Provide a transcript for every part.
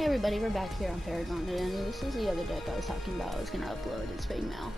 Hey everybody, we're back here on Paragon, and this is the other deck I was talking about. I was going to upload, it's big now.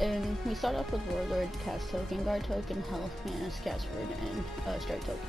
And we start off with Warlord, Cast Token, Guard Token, Health, Mana, Scout's Ward, and uh, Strike Token.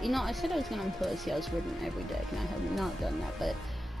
You know, I said I was going to put a Scout's Ward in every deck, and I have not done that, but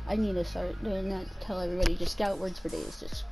I need to start doing that. Tell everybody, just Scout Wards for days. Just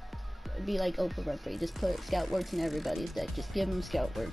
be like Oprah Winfrey. Just put Scout Wards in everybody's deck. Just give them Scout Ward.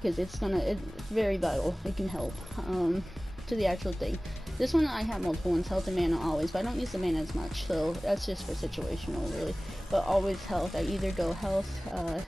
Because it's gonna, it's very vital. It can help. Um, to the actual thing. This one I have multiple ones, health and mana always, but I don't use the mana as much, so that's just for situational really. But always health. I either go health, uh,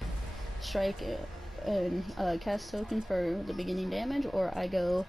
strike, uh, and uh, cast token for the beginning damage, or I go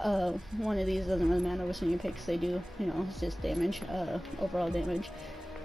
uh, one of these doesn't really matter which one you pick, because they do, you know, it's just damage, uh, overall damage.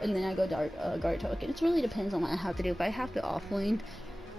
And then I go dark, uh, guard token. It really depends on what I have to do. If I have to offlane,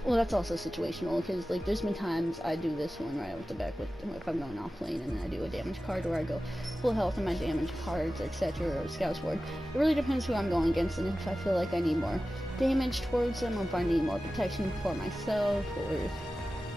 well, that's also situational because like there's been times I do this one right off the back with if I'm going off lane and then I do a damage card or I go full health in my damage cards, etc. or Scout's Ward. It really depends who I'm going against and if I feel like I need more damage towards them or if I need more protection for myself or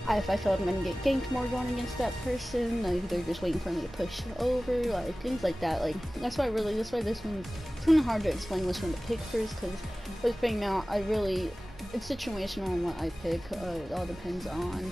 if I feel like I'm gonna get ganked more going against that person, like they're just waiting for me to push over, like things like that. Like that's why really that's why this one it's kind of hard to explain which one to pick first because with Feng Mao I really it's situational on what I pick. Uh, it all depends on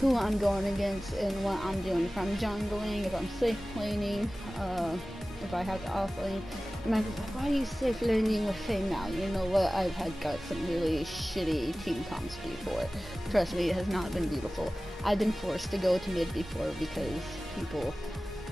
who I'm going against and what I'm doing. If I'm jungling, if I'm safe laning, uh, if I had to off lane. And I'm like, why are you safe learning with Mao? You know what? I've had got some really shitty team comps before. Trust me, it has not been beautiful. I've been forced to go to mid before because people,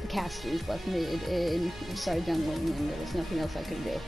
the casters left mid and started jungling and there was nothing else I could do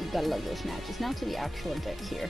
you gotta love those matches. Now to the actual deck here.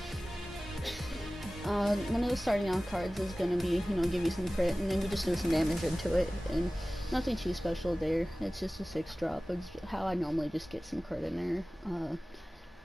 Uh, one of the starting out cards is gonna be, you know, give you some crit, and then we just do some damage into it, and nothing too special there. It's just a six drop. It's how I normally just get some crit in there.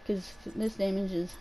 Because uh, this damage is,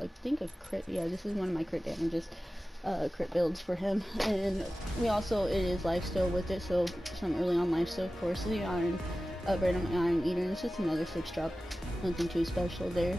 I think a crit. Yeah, this is one of my crit damages. Uh, crit builds for him, and we also it is lifesteal with it. So some early on lifesteal, of course, the iron upgrade uh, random iron eater. It's just another six drop. Nothing too special there.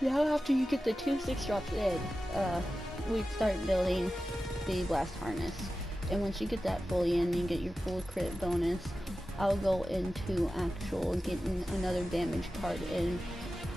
Now after you get the two six drops in, uh, we start building the blast harness. And once you get that fully in, you get your full crit bonus. I'll go into actual getting another damage card in,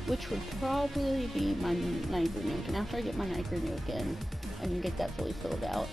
which would probably be my Night Nuke. And after I get my Night Nuke in, and get that fully filled out,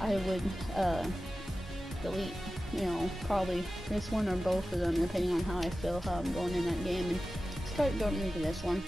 I would uh, delete you know, probably this one or both of them, depending on how I feel, how I'm going in that game, and start going into this one.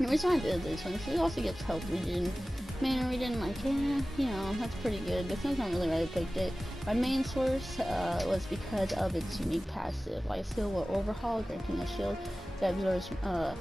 The reason I did this one is it also gets health regen. Mana regen, like, yeah, you know, that's pretty good, but that's not really why I picked it. My main source uh, was because of its unique passive. Life Steal will overhaul, granting a shield that absorbs uh,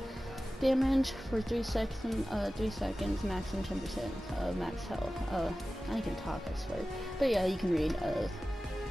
damage for 3 seconds, uh, 3 seconds, maximum 10% of max health. Uh, I can talk, I swear. But yeah, you can read. Uh,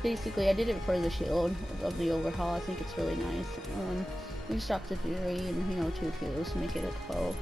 basically, I did it for the shield of the overhaul. I think it's really nice. Um, we dropped a 3 and, you know, 2 kills to make it a 12.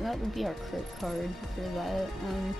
That would be our crit card for that. Um,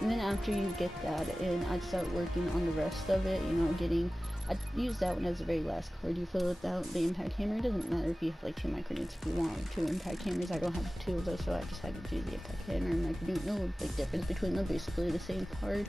and then after you get that in, I'd start working on the rest of it, you know, getting... I'd use that one as the very last card you fill it out. The impact hammer it doesn't matter if you have like two micronukes if you want two impact hammers. I don't have two of those, so I just had to do the impact hammer and micronuke. No big difference between them, basically the same card.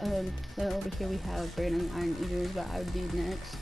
Um, so over here we have random iron eaters, what I would do next.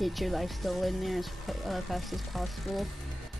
Get your life still in there as uh, fast as possible.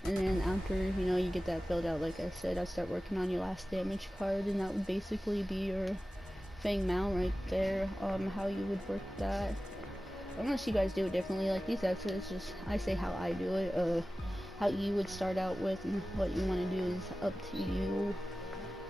And then after, you know, you get that filled out, like I said, I start working on your last damage card, and that would basically be your Feng Mao right there, um, how you would work that. Unless you guys do it differently, like these exits, just, I say how I do it, uh, how you would start out with, and what you want to do is up to you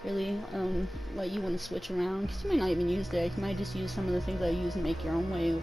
really, um, what you want to switch around, because you might not even use that, you might just use some of the things I use and make your own way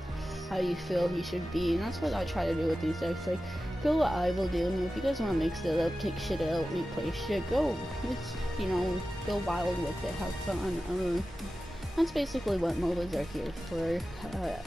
how you feel you should be, and that's what I try to do with these decks, like, go what I will do, and if you guys want to mix it up, take shit out, replay shit, go, it's, you know, go wild with it, have fun, um, that's basically what MOBAs are here for, uh,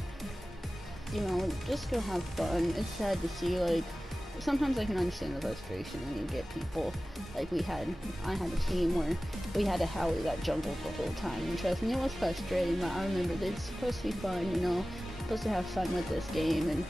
you know, just go have fun, it's sad to see, like, sometimes I can understand the frustration when you get people like we had. I had a team where we had a Howie that jungled the whole time, and trust me, it was frustrating. But I remember it's supposed to be fun, you know, supposed to have fun with this game and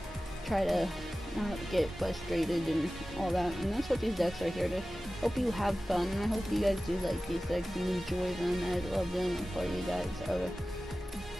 try to not get frustrated and all that. And that's what these decks are here to hope you have fun. I hope you guys do like these decks and enjoy them. I love them for you guys. Uh,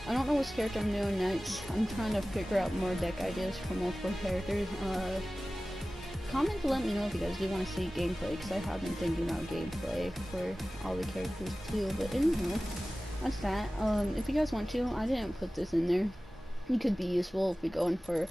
I don't know which character I'm doing next. I'm trying to figure out more deck ideas for multiple characters. Uh, comment to let me know if you guys do want to see gameplay, because I have been thinking about gameplay for all the characters too, but anyhow, that's that. Um, if you guys want to, I didn't put this in there. It could be useful if we're going for,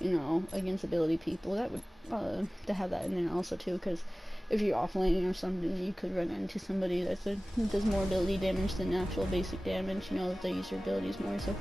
you know, against ability people, that would, uh, to have that in there also too, because if you're offlaning or something, you could run into somebody that's a, does more ability damage than actual basic damage, you know, if they use their abilities more, so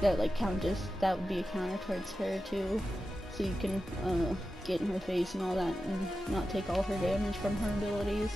that, like, countess, that would be a counter towards her too, so you can, uh, get in her face and all that and not take all her damage from her abilities.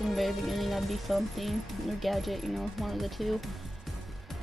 In the very beginning that'd be something, or gadget, you know, one of the two.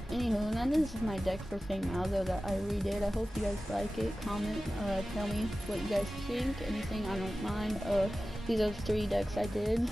Anywho, and that is my deck for though that I redid. I hope you guys like it. Comment, uh, tell me what you guys think. Anything, I don't mind. Uh, these are the three decks I did.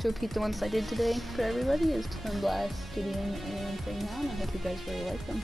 To repeat the ones I did today for everybody is Twin Blast, Gideon, and and I hope you guys really like them.